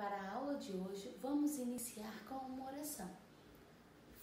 Para a aula de hoje, vamos iniciar com uma oração.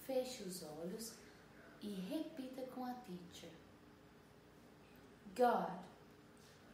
Feche os olhos e repita com a teacher. God,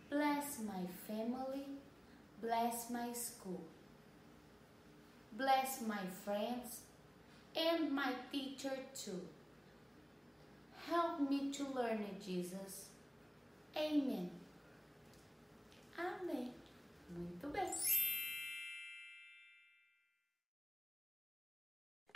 bless my family, bless my school, bless my friends and my teacher too. Help me to learn Jesus. Amen. Amém. Muito bem.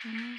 Ah.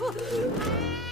Ah!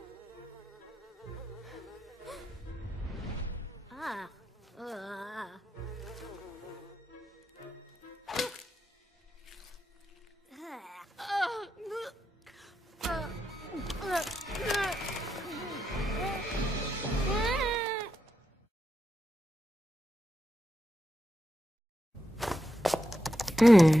嗯。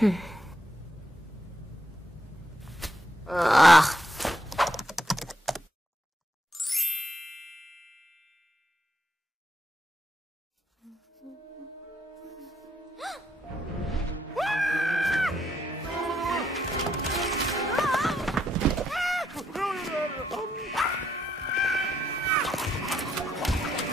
哼啊。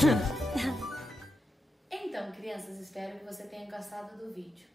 Então, crianças, espero que você tenha gostado do vídeo.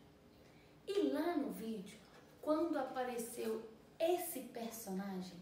E lá no vídeo, quando apareceu esse personagem,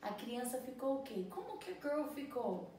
a criança ficou o quê? Como que a girl ficou?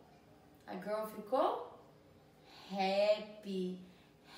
A girl ficou happy.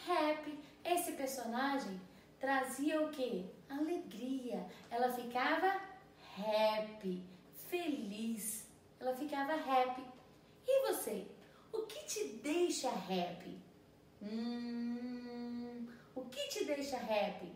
Happy. Esse personagem trazia o quê? Alegria. Ela ficava happy, feliz. Ela ficava happy. E você? O que te deixa happy? Hum, o que te deixa happy?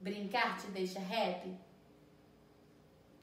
Brincar te deixa happy?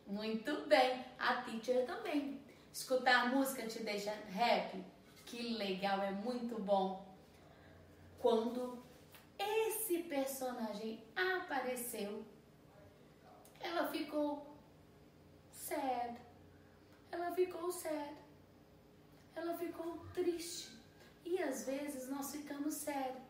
Muito bem, a teacher também. Escutar música te deixa happy? Que legal, é muito bom. Quando esse personagem apareceu, ela ficou sad. Ela ficou sad. Ela ficou triste. E às vezes nós ficamos sérios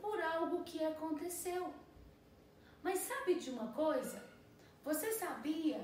por algo que aconteceu. Mas sabe de uma coisa? Você sabia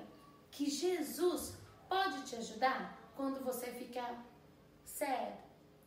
que Jesus pode te ajudar quando você ficar sad,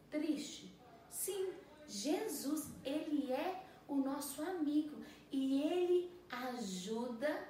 triste. Sim, Jesus, ele é o nosso amigo e ele ajuda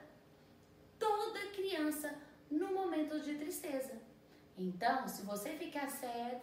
toda criança no momento de tristeza. Então, se você ficar sério,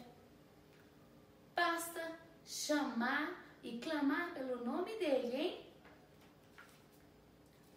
basta chamar e clamar pelo nome dele, hein?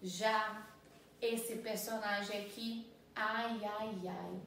Já esse personagem aqui, ai, ai, ai.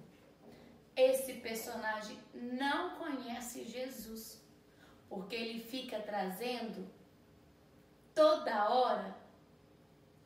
Esse personagem não conhece Jesus, porque ele fica trazendo toda hora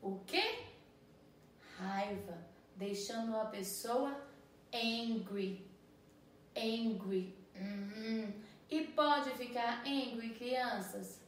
o quê? Raiva, deixando a pessoa angry. Angry. Uhum. E pode ficar angry, crianças?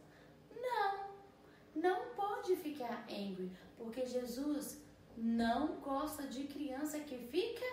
Não, não pode ficar angry, porque Jesus não gosta de criança que fica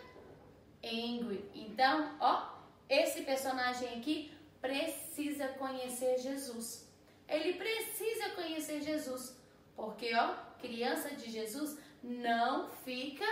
angry. Então, ó, esse personagem aqui precisa conhecer Jesus. Ele precisa conhecer Jesus, porque ó, criança de Jesus não fica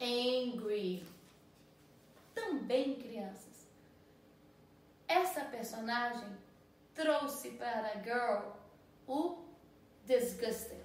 angry. Também, crianças, essa personagem trouxe para a girl o disgusted.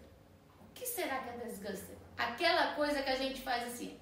O que será que é disgusted? Aquela coisa que a gente faz assim,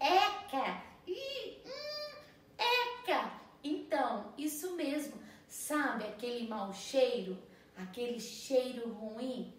é, eca, e, hum, eca. Então, isso mesmo, sabe aquele mau cheiro, aquele cheiro ruim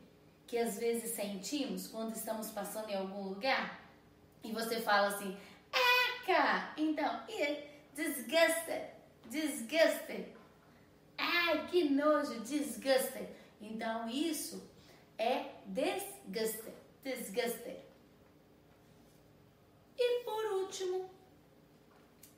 que às vezes sentimos quando estamos passando em algum lugar? E você fala assim, eca. Então, disgusted, disgusted. Ai, que nojo, disgusted. Então, isso é disgusted, disgusted. E por último,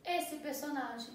esse personagem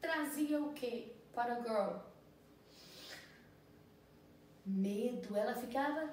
trazia o que para a girl? Medo. Ela ficava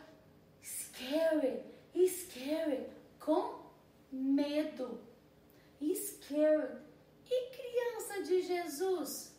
scary, scary, com medo. Scary. E criança de Jesus,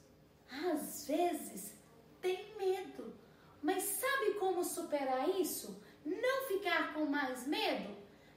às vezes, tem medo. Mas sabe como superar isso? Não ficar com mais medo?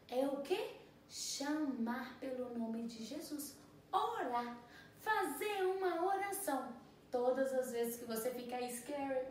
É o que? Chamar pelo nome de Jesus. Orar. Fazer uma oração. Todas as vezes que você ficar scared,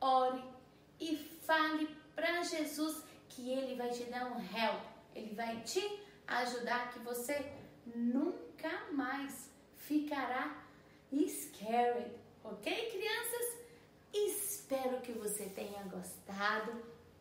ore e fale para Jesus que ele vai te dar um help. Ele vai te ajudar que você nunca mais ficará scared. Ok, crianças? Espero que você tenha gostado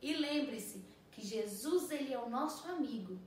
e lembre-se que Jesus ele é o nosso amigo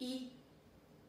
e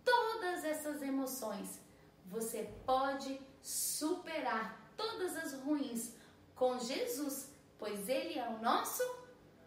todas essas emoções você pode superar todas as ruins com Jesus, pois ele é o nosso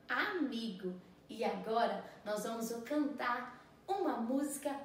amigo. E agora nós vamos cantar uma música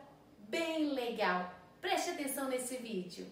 bem legal. Preste atenção nesse vídeo.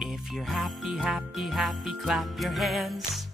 If you're happy, happy, happy, clap your hands.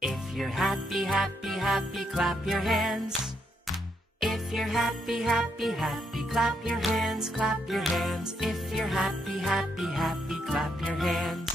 If you're happy, happy, happy, clap your hands. If you're happy, happy, happy, clap your hands, clap your hands. If you're happy, happy, happy, clap your hands.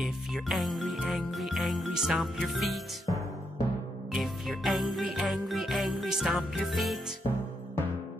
If you're angry, angry, angry, stomp your feet. If you're angry, angry, angry, stomp your feet.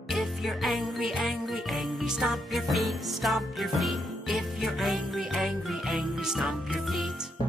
If you're angry, angry, angry, stomp your feet, stomp your feet. If you're angry, angry, angry, stomp your feet.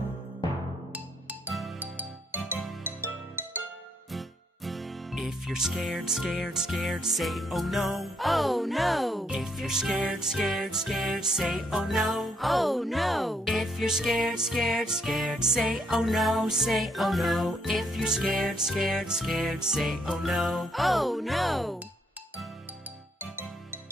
If you're scared, scared, scared, say oh no. Oh no! If you're scared, scared, scared, say oh no. Oh no! If you're scared, scared, scared, say oh no, say oh no. If you're scared, scared, scared, say oh no. Oh no!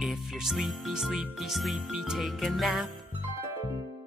If you're sleepy, sleepy, sleepy, take a nap.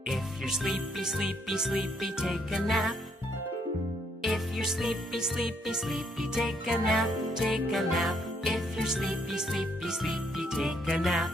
If you're sleepy, sleepy, sleepy, take a nap. If you're sleepy, sleepy, sleepy, take a nap, take a nap. If you're sleepy, sleepy, sleepy, take a nap.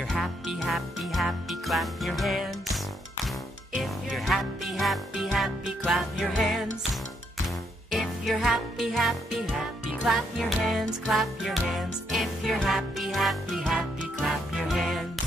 You're happy, happy, happy, clap your hands. If you're happy, happy, happy, clap your hands. If you're happy, happy, happy, clap your hands, clap your hands. If you're happy, happy, happy, clap your hands.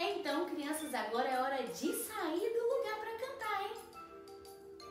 Então, crianças, agora é hora de sair do lugar para cantar, hein?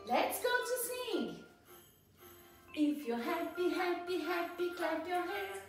Let's go to sing. If you're happy, happy, happy, clap your hands.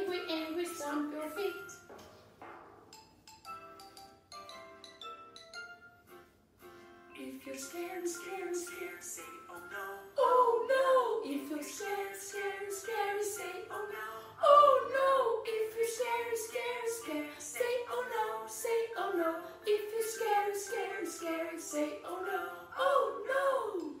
You're scared, scared, scared, say oh no. Oh no! If you're scared, scared, scared, say oh no. Oh no! If you're scared, scared, scared, say oh no, say oh no. If you're scared, scared, scared, say oh no. Oh no!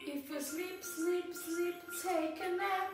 If you sleep, sleep, sleep, take a nap.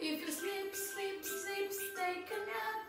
If you sleep, sleep, sleep, take a nap.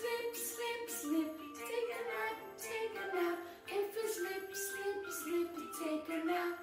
Sleep, sleep, sleep, take a nap, take a nap. If you sleep, sleep, sleep, take a nap.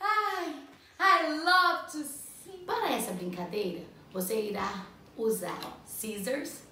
Ai, I love to sing. Para essa brincadeira, você irá usar scissors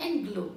and glue.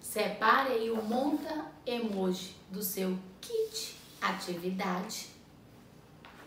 Separe aí o monta emoji do seu kit atividade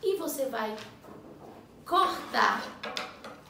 e você vai cortar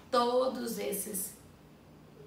todos esses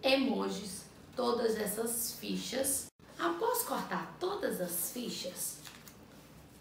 emojis, todas essas fichas. Após cortar todas as fichas,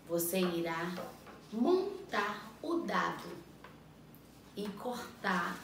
você irá montar o dado e cortar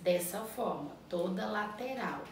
dessa forma, toda lateral.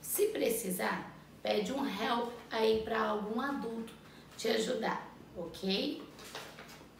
Se precisar, pede um help aí para algum adulto te ajudar, ok?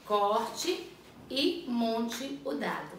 Corte e monte o dado.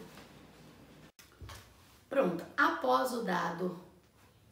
Pronto, após o dado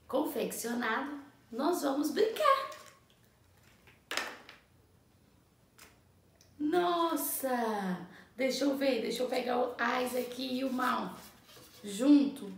confeccionado, nós vamos brincar. Nossa! Deixa eu ver, deixa eu pegar o Isaac e o Mal junto.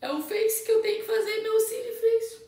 É o face que eu tenho que fazer, meu cílio fez.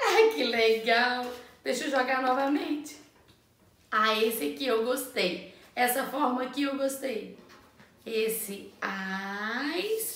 Ai, que legal! Deixa eu jogar novamente. Ah, esse aqui eu gostei. Essa forma aqui eu gostei. Esse eyes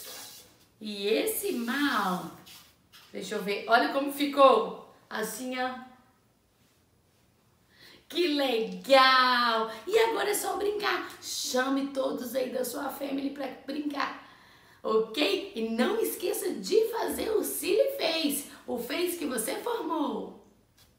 Deixa eu ver. Olha como ficou. Assim, ó. Que legal! E agora é só brincar. Chame todos aí da sua family para brincar. Ok? E não esqueça de fazer o Silly Face, o face que você formou.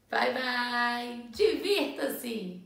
Bye, bye! Divirta-se!